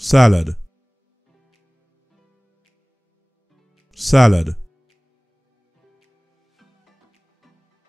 salad. Salad.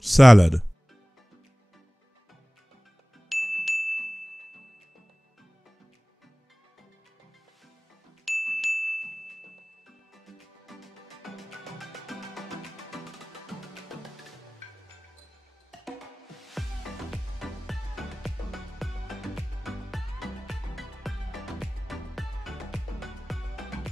Salad.